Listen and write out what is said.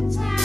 time.